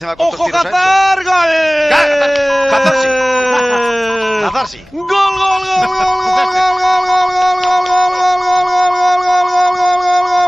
¡Ojo, Hazard! ¡Gol! ¡Hazard sí! ¡Hazard sí! ¡Gol, gol, gol, gol, gol, gol, gol! Gol, Gol, Gol, Gol, Gol, Gol, Gol,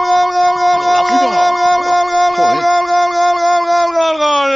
Gol, Gol, Gol, Gol, Gol, Gol, Gol, Gol, Gol, Gol, Gol, Gol,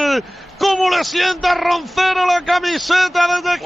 Gol. ¿Cómo la Sienta Roncero la camiseta desde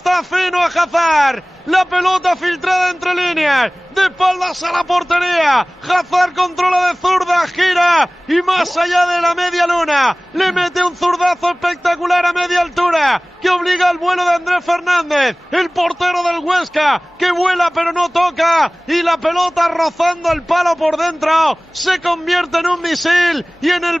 fino a Hazard? La pelota filtrada entre líneas. De espaldas a la portería. Hazard controla de zurda, gira. Y más allá de la media luna. Le mete un zurdazo espectacular a media altura. Que obliga al vuelo de Andrés Fernández. El portero del Huesca. Que vuela pero no toca. Y la pelota rozando el palo por dentro. Se convierte en un misil. Y en el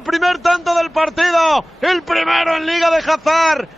primer tanto del partido.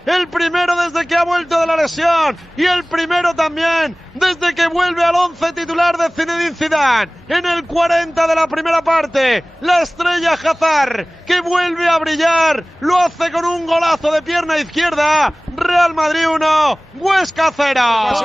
El primero. El desde que ha vuelto de la lesión. Y el primero también desde que vuelve al once titular de Zinedine Zidane en el 40 de la primera parte. La estrella Hazard que vuelve a brillar, lo hace con un golazo de pierna izquierda. Real Madrid 1, Huesca 0.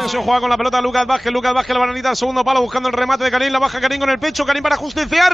Se juega con la pelota Lucas Vázquez, Lucas Vázquez la bananita al segundo palo buscando el remate de Karim, la baja Karim con el pecho, Karim para justiciar.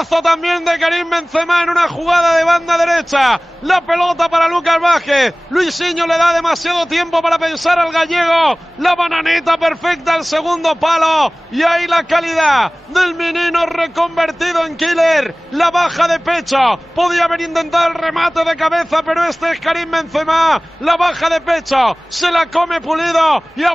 Golazo también de Karim Benzema en una jugada de banda derecha. La pelota para Lucas Vázquez. Luisinho le da demasiado tiempo para pensar al gallego. La bananeta perfecta al segundo palo. Y ahí la calidad del menino reconvertido en killer. La baja de pecho. Podía haber intentado el remate de cabeza, pero este es Karim Benzema. La baja de pecho. Se la come pulido. Y a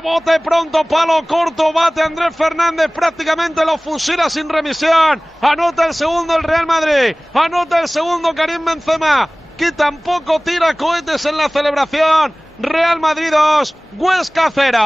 bote pronto, palo corto. Bate Andrés Fernández. Prácticamente lo fusila sin remisión. Anota el segundo el Real Madrid. Anota el segundo Karim Benzema que tampoco tira cohetes en la celebración. Real Madrid 2, Huesca 0.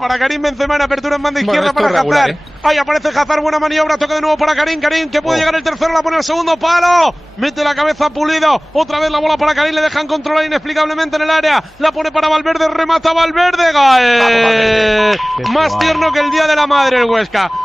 para Karim Benzema en apertura en banda izquierda para Hazard. ¿eh? Ahí aparece Hazard, buena maniobra, toca de nuevo para Karim, Karim que puede oh. llegar el tercero, la pone el segundo palo. Mete la cabeza pulido, otra vez la bola para Karim, le dejan controlar inexplicablemente en el área. La pone para Valverde, remata Valverde, gol. Más tierno que el día de la madre el Huesca.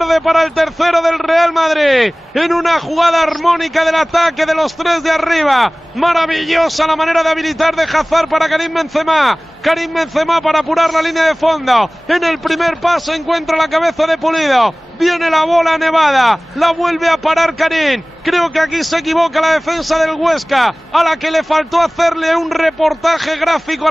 Gol de Valverde para el tercero del Real Madrid. En una jugada armónica del ataque de los tres de arriba. Maravillosa la manera de habilitar de Hazard para Karim Benzema. Karim Benzema para apurar la línea de fondo. En el primer paso encuentra la cabeza de Pulido. Viene la bola nevada. La vuelve a parar Karim. Creo que aquí se equivoca la defensa del Huesca, a la que le faltó hacerle un reportaje gráfico a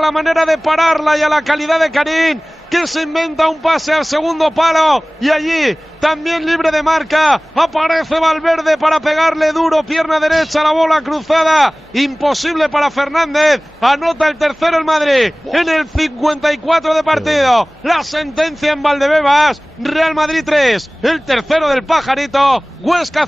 la manera de pararla y a la calidad de Karim que se inventa un pase al segundo palo. Y allí también libre de marca aparece Valverde para pegarle duro pierna derecha la bola cruzada. Imposible para Fernández. Anota el tercero el Madrid en el 54 de partido. La sentencia en Valdebebas Real Madrid 3 el tercero del pajarito Huesca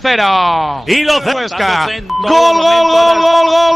0 y lo Huesca. gol gol gol gol gol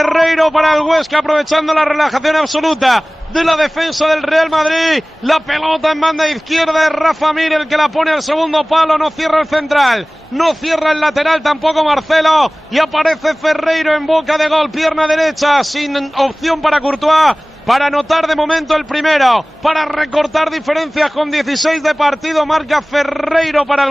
de Ferreiro para el Huesca, aprovechando la relajación absoluta de la defensa del Real Madrid. La pelota en banda izquierda es Rafa Mir el que la pone al segundo palo. No cierra el central, no cierra el lateral tampoco Marcelo. Y aparece Ferreiro en boca de gol, pierna derecha, sin opción para Courtois. Para anotar de momento el primero, para recortar diferencias con 16 de partido, marca Ferreiro para el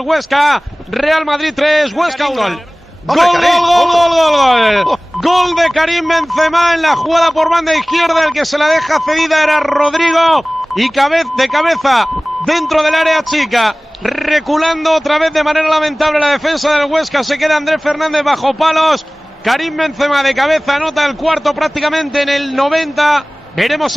Huesca. Real Madrid 3, Huesca 1. Gol, gol, gol, gol, gol, gol. Gol de Karim Benzema en la jugada por banda izquierda. El que se la deja cedida era Rodrigo. Y de cabeza dentro del área chica. Reculando otra vez de manera lamentable la defensa del Huesca. Se queda Andrés Fernández bajo palos. Karim Benzema de cabeza anota el cuarto prácticamente en el 90. Veremos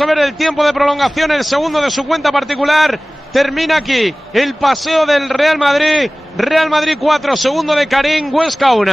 a ver el tiempo de prolongación, el segundo de su cuenta particular. Termina aquí el paseo del Real Madrid. Real Madrid 4, segundo de Karim, Huesca 1.